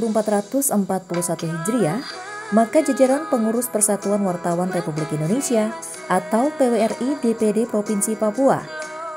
1441 Hijriah, maka jajaran pengurus Persatuan Wartawan Republik Indonesia atau PWRI DPD Provinsi Papua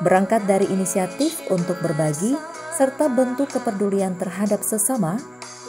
berangkat dari inisiatif untuk berbagi serta bentuk kepedulian terhadap sesama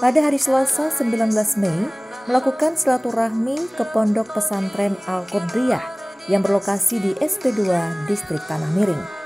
pada hari Selasa 19 Mei melakukan silaturahmi ke Pondok Pesantren Al-Qudriyah yang berlokasi di SP2 Distrik Tanah Miring.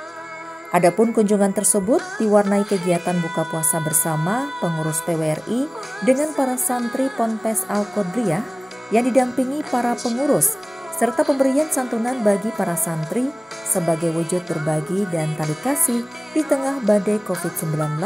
Adapun kunjungan tersebut diwarnai kegiatan buka puasa bersama pengurus PWRI dengan para santri Ponpes Al-Qodriyah yang didampingi para pengurus serta pemberian santunan bagi para santri sebagai wujud berbagi dan tali kasih di tengah badai COVID-19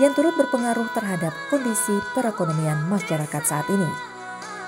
yang turut berpengaruh terhadap kondisi perekonomian masyarakat saat ini.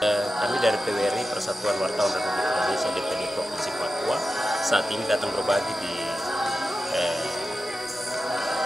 Eh, kami dari PWRI Persatuan Wartawan Republik Indonesia DPD Provinsi Papua saat ini datang berbagi di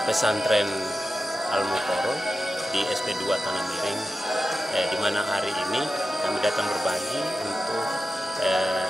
pesantren Al Mukoro di SP2 Tanah Miring. Eh, di mana hari ini kami datang berbagi untuk eh,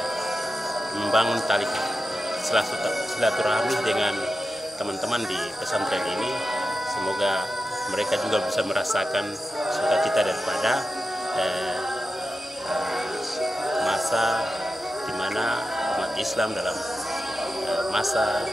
membangun tali silaturahmi dengan teman-teman di pesantren ini. Semoga mereka juga bisa merasakan sukacita daripada eh, masa di mana umat Islam dalam eh, masa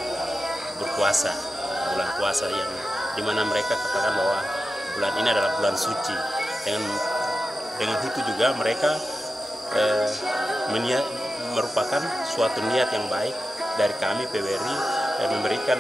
berpuasa bulan puasa yang di mana mereka katakan bahwa bulan ini adalah bulan suci. Dengan dengan itu juga mereka eh, meniat, merupakan suatu niat yang baik dari kami PWRI dan memberikan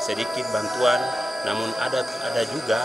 sedikit bantuan. Namun ada ada juga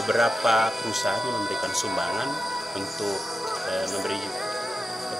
beberapa perusahaan yang memberikan sumbangan untuk eh, memberi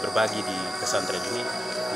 berbagi di pesantren ini.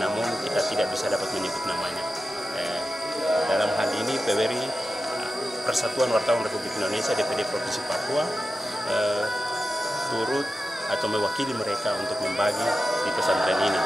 Namun kita tidak bisa dapat menyebut namanya. Eh, dalam hal ini PWRI Persatuan Wartawan Republik Indonesia DPD Provinsi Papua eh, turut atau mewakili mereka untuk membagi di pesantren ini.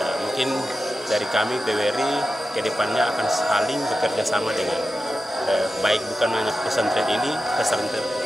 Eh, mungkin dari kami PWRI ke depannya akan saling bekerja sama dengan eh, baik bukan hanya pesantren ini,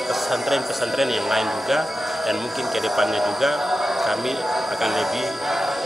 pesantren-pesantren yang lain juga dan mungkin ke depannya juga kami akan lebih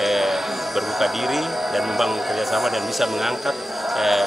eh, berbuka diri dan membangun kerjasama dan bisa mengangkat eh,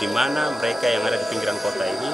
di mana mereka yang ada di pinggiran kota ini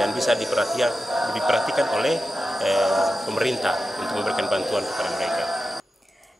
dan bisa diperhatikan, diperhatikan oleh eh, pemerintah untuk memberikan bantuan kepada mereka.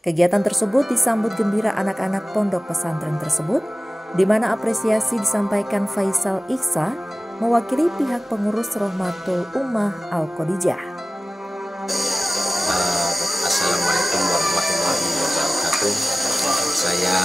Kegiatan tersebut disambut gembira anak-anak pondok pesantren tersebut, di mana apresiasi disampaikan Faisal Iksa mewakili pihak pengurus Rohmatul Ummah Al-Qodijah. Assalamualaikum warahmatullahi wabarakatuh. Saya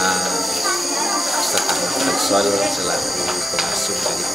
Sol selaku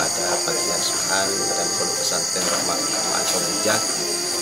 daripada Panti Asuhan dan Pondok Pesantren Rahmatul Komija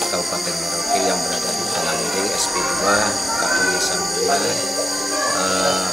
Kabupaten Merauke yang berada di Tanah Miring SP2 Kampung Sambil uh,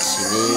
sini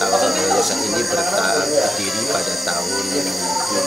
atau yayasan ini berdiri pada tahun 2000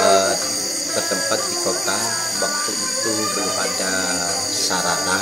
uh, bertempat di kota. Waktu itu belum ada sarana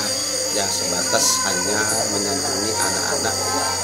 yang sebatas hanya menyantuni anak-anak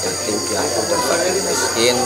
yatim piatu dan fakir miskin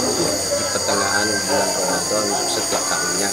Ramadan setiap tahunnya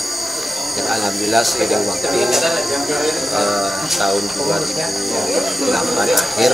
dan alhamdulillah sepanjang waktu eh, tahun 2008 akhir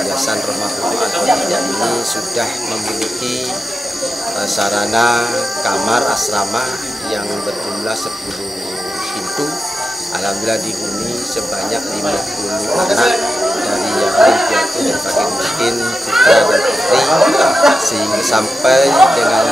Yayasan Rahmatul Al ini sudah memiliki eh, sarana kamar asrama yang berjumlah 10 pintu. Alhamdulillah dihuni sebanyak 50 anak yatim piatu dan fakir miskin putra dan sehingga sampai dengan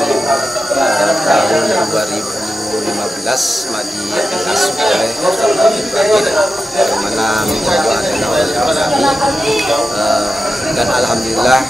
uh, tahun 2015 Madi diasuh oleh Ustaz Abdul Bakir yang mana menjadi adalah orang kami uh, dan Alhamdulillah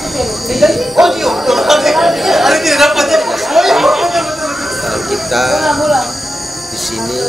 di uh, kita di sini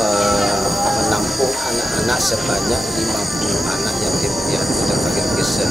uh, menampung anak-anak sebanyak 50 anak yatim piatu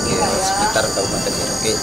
fakir miskin sekitar Kabupaten Merauke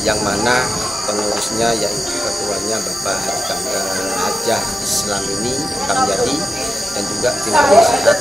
yang mana pengurusnya yaitu ketuanya Bapak Hajah Islam ini Kamyadi dan juga tim penasehat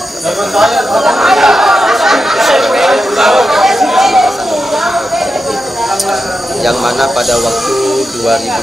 yang mana pada waktu 2009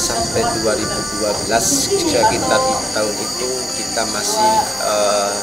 sampai 2012 sekitar di tahun itu kita masih uh,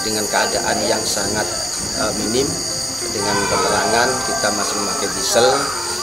dengan keadaan yang sangat uh, minim dengan penerangan kita masih memakai diesel.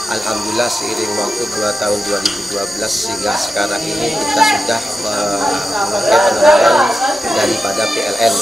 Alhamdulillah seiring waktu 2 tahun 2012 hingga sekarang ini kita sudah memakai penerangan daripada PLN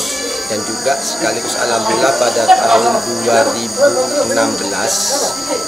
dan juga sekaligus Alhamdulillah pada tahun 2016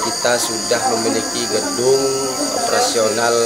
kita sudah memiliki gedung operasional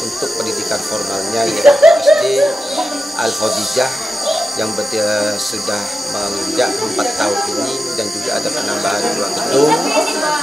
untuk pendidikan formalnya yaitu SD Al-Khadijah yang sudah menginjak empat tahun ini dan juga ada penambahan dua gedung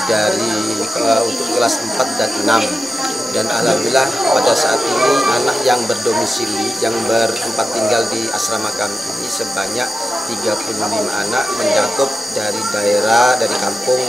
dari uh, untuk kelas 4 dan 6 dan alhamdulillah pada saat ini anak yang berdomisili yang bertempat tinggal di asrama kami ini sebanyak 35 anak mencakup dari daerah dari kampung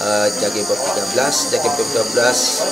uh, Jagibor 13, Jagibor 12,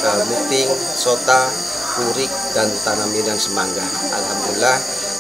uh, Muting, Sota, Kurik dan Tanami dan Semangga. Alhamdulillah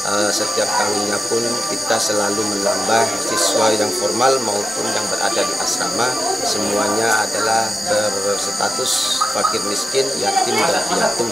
uh, setiap tahunnya pun kita selalu menambah siswa yang formal maupun yang berada di asrama. Semuanya adalah berstatus fakir miskin, yatim dan piatu.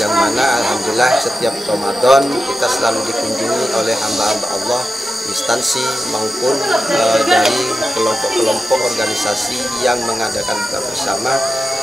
Yang mana alhamdulillah setiap Ramadan kita selalu dikunjungi oleh hamba-hamba Allah instansi maupun uh, dari kelompok-kelompok organisasi yang mengadakan buka bersama.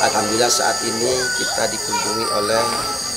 Alhamdulillah saat ini kita dikunjungi oleh Eh,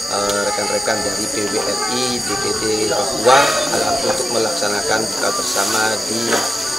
rekan-rekan dari PWRI DPD Papua untuk melaksanakan buka bersama di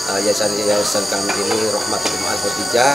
uh, yayasan-yayasan kami ini Rahmatul Al Khadijah.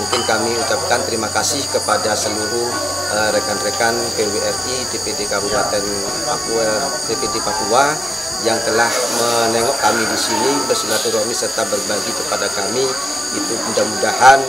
Mungkin kami ucapkan terima kasih kepada seluruh eh, rekan-rekan PWRI DPD Kabupaten Papua DPD Papua yang telah menengok kami di sini bersilaturahmi serta berbagi kepada kami itu mudah-mudahan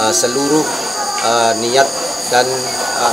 uh, seluruh uh, niat dan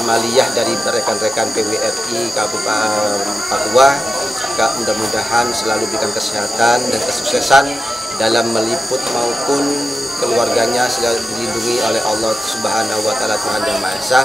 amaliyah dari rekan-rekan PWRI Kabupaten Papua mudah-mudahan selalu berikan kesehatan dan kesuksesan dalam meliput maupun keluarganya selalu dilindungi oleh Allah Subhanahu wa taala Tuhan Yang Maha Esa.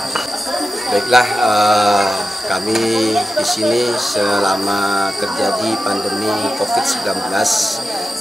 Baiklah uh, kami di sini selama terjadi pandemi Covid-19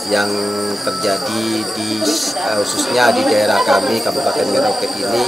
yang terjadi di uh, khususnya di daerah kami Kabupaten Merauke ini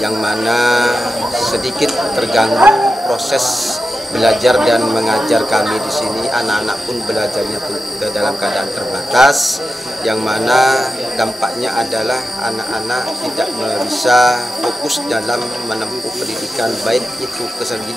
yang mana sedikit terganggu proses belajar dan mengajar kami di sini. Anak-anak pun belajarnya pun dalam keadaan terbatas yang mana dampaknya adalah anak-anak tidak bisa fokus dalam menempuh pendidikan baik itu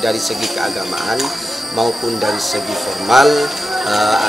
dari segi keagamaan maupun dari segi formal Eh,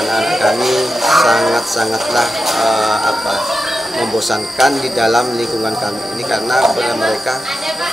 anak-anak uh, kami sangat-sangatlah uh, apa membosankan di dalam lingkungan kami. Ini karena mereka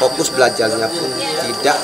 fokus belajarnya pun tidak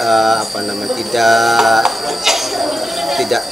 uh, apa namanya tidak tidak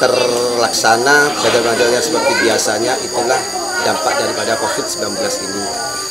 terlaksana belajar-belajarnya seperti biasanya. Itulah dampak daripada COVID-19 ini.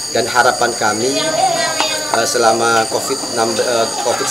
Dan harapan kami selama COVID-19 COVID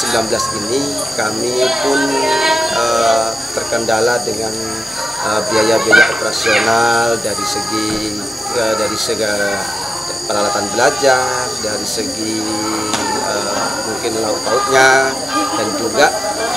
ini kami pun terkendala dengan biaya-biaya operasional dari segi dari segi peralatan belajar, dari segi mungkin laut pautnya dan juga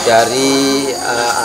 dari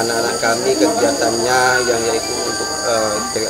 anak-anak kami kegiatannya yang yaitu untuk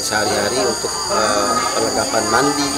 sehari-hari untuk perlengkapan mandi,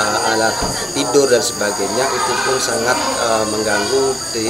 uh, alat tidur dan sebagainya itu pun sangat uh, mengganggu di,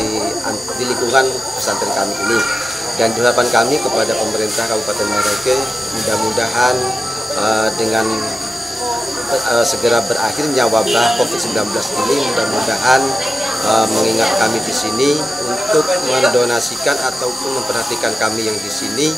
di lingkungan pesantren kami ini. Dan harapan kami kepada pemerintah Kabupaten Merauke mudah-mudahan uh, dengan uh, segera berakhirnya wabah COVID-19 ini mudah-mudahan uh, mengingat kami di sini untuk mendonasikan ataupun memperhatikan kami yang di sini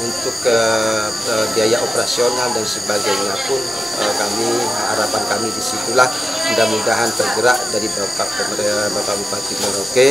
untuk uh, uh, biaya operasional dan sebagainya pun uh, kami harapan kami di situlah mudah-mudahan tergerak dari Bapak Bapak Bupati Merauke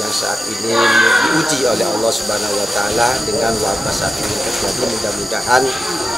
yang saat ini diuji oleh Allah Subhanahu wa taala dengan wabah saat ini terjadi. Mudah-mudahan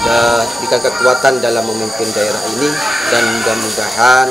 diberikan kekuatan dalam memimpin daerah ini dan mudah-mudahan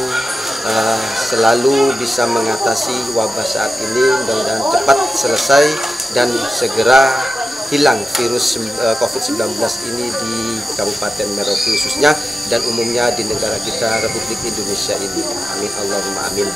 uh, selalu bisa mengatasi wabah saat ini mudah-mudahan cepat selesai dan segera hilang virus uh, COVID-19 ini di Kabupaten Merauke khususnya dan umumnya di negara kita Republik Indonesia ini. Amin Allahumma amin.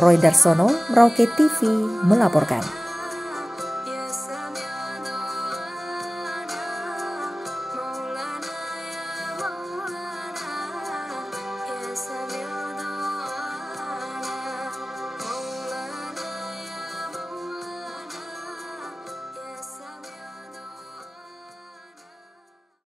Roy Darsono, Merauke TV, melaporkan.